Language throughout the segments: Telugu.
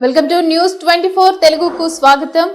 Welcome to News twenty four తెలుగుకు స్వాగతం.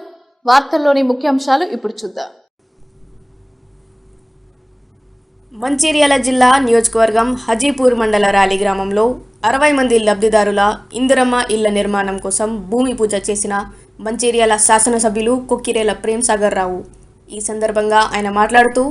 వార్తల్లోని ముఖ్యాంశాలు ఇప్పుడు చూద్దాం. మంచిర్యాల జిల్లా నియోజకవర్గం హజీపూర్ మండల ర్యాలీ గ్రామంలో అరవై మంది లబ్ధిదారుల ఇందిరమ్మ ఇళ్ళ నిర్మాణం కోసం భూమి పూజ చేసిన మంచిర్యాల శాసనసభ్యులు కొక్కిరేల ప్రేమ్ సాగర్ రావు. ఈ సందర్భంగా ఆయన మాట్లాడుతూ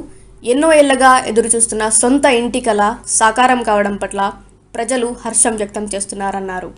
ఎన్నో ఏళ్ళగా ఎదురుచూస్తున్న సొంత ఇంటి కళ సాకారం కావడం పట్ల ప్రజలు హర్షం వ్యక్తం చేస్తున్నారన్నారు.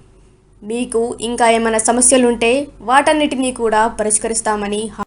మీకు ఇంకా ఏమైనా సమస్యలుంటే వాటన్నిటినీ కూడా పరిష్కరిస్తామని హా-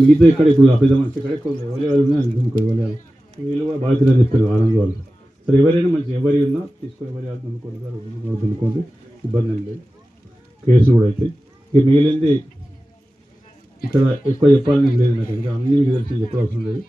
మిగతా ఇక్కడ ఇప్పుడు పెద్ద మనిషి ఇక్కడ ఎక్కువ ఎవరి వాళ్ళు వీళ్ళు కూడా బాధ్యత చెప్పారు ఆనంద్ వాళ్ళు సరే ఎవరైనా మంచి ఎవరి ఉన్నా తీసుకొని ఎవరి అనుకోండి సార్ వదులుకోండి, ఇబ్బంది ఏం లేదు. కేసులు కూడా అయితే. ఇక మిగిలింది ఇక్కడ ఎక్కువ చెప్పాలని లేదు నాకు. ఇంకా అన్నీ మీకు తెలిసి చెప్పడం అవసరం లేదు.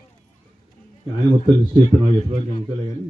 ఆయన మొత్తం లిస్ట్ చెప్పి నాకు చెప్పడానికి అంతలే కానీ.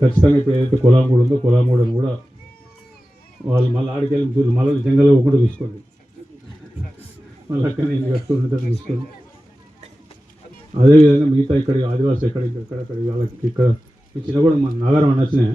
ఖచ్చితంగా ఇప్పుడు ఏదైతే కొలాంగూడ ఉందో కొలాంగూడను కూడా వాళ్ళు మళ్ళీ ఆడికెళ్ళి చూడు మళ్ళీ జంగల్లో ఒకటి చూసుకోండి. మళ్ళీ అక్కడ నేను కట్టుకుంటుంటారు చూసుకోండి. అదేవిధంగా మిగతా ఇక్కడ ఆదివాసి ఎక్కడ ఎక్కడెక్కడ వాళ్ళకి ఇక్కడ ఈ చిన్న కూడా మన నగరం అని వచ్చినాయి.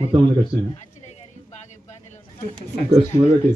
మొత్తం మందికి వచ్చినాయి. ఇంకా మొదలుపెట్టి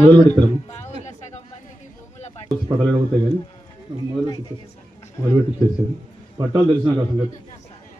మొదలు పెట్టిస్తాము పట్టాలు పోతాయి కానీ. మొదలు పెట్టి. చేశాను పట్టాలు తెలిసిన నాకు ఆ సంగతి.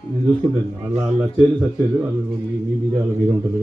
నేను చూసుకుంటాను. అలా అలా వచ్చేది సచ్చేది వాళ్ళు మీ మీ మీద వాళ్ళ మీద ఉంటుంది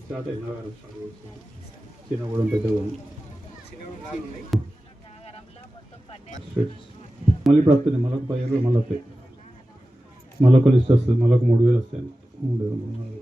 స్టార్ట్ అయింది. స్టార్ట్ చిన్న కూడా పెద్ద మళ్ళీ ఇప్పుడు వస్తున్నాయి. మళ్ళీ పది ఏళ్ళు మళ్ళీ వస్తాయి. మళ్ళీ ఒక లిస్ట్ వస్తుంది. మళ్ళీ ఒక మూడు వేలు వస్తాయి. మూడు వేలు మూడు నాలుగు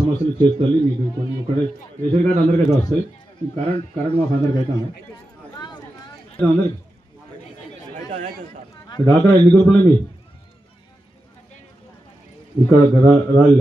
సమస్యలు చేస్తాయి మీకు కొన్ని ఒకటే రేషన్ కార్డు అందరికీ వస్తాయి. కరెంట్ కరెంట్ మాకు అందరికీ అవుతాము అందరికి? డాక్టర్ ఎన్ని గ్రూపులు మీ? ఇక్కడ గదా రాళ్ళ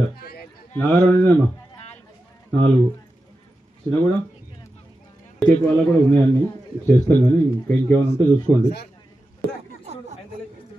నాగారం నాలుగు. నాలుగు చిన్నగూడెం కేక్ వల్ల కూడా ఉన్నాయన్నీ చేస్తాం కానీ ఇంకా ఇంకేమైనా ఉంటే చూసుకోండి.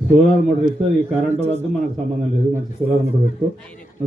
సోలార్ మోటార్ ఇస్తే ఈ కరెంటు వద్ద మనకు సంబంధం లేదు. మంచి సోలార్ మోటార్ పెట్టుకో.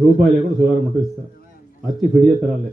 రూపాయలు కూడా సోలార్ మోటార్ ఇస్తా. వచ్చి ఫిడి చేస్తారు వాళ్ళే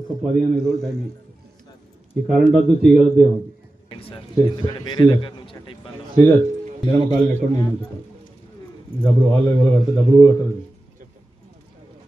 ఒక పదిహేను రోజులు టైం ఈ కరెంట్ వద్దు తీగలద్దు ఏమవుతుంది శ్రీధర్ నిరమ కాలం ఎక్కడ నేను చెప్తాను డబ్బులు వాళ్ళు ఎవరు కడితే డబ్బులు కూడా కట్టరు.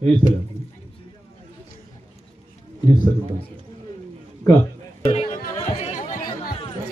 ఏం ఇస్తారు ఏం ఇస్తారు ఇంకా.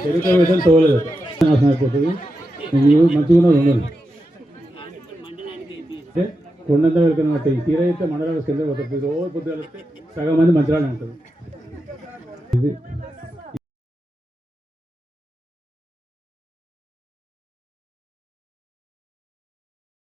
పెరుగుతా అయితే తోలేదు. నాశనం అయిపోతుంది. నీవు మంచిగా ఉన్నది ఉండదు అంటే కొండంత వెళ్తున్న బట్టి తీర అయితే మండలాలకు కింద పోతుంది రోజు పొద్దుగా సగం మంది మంచిగానే ఉంటుంది ఇది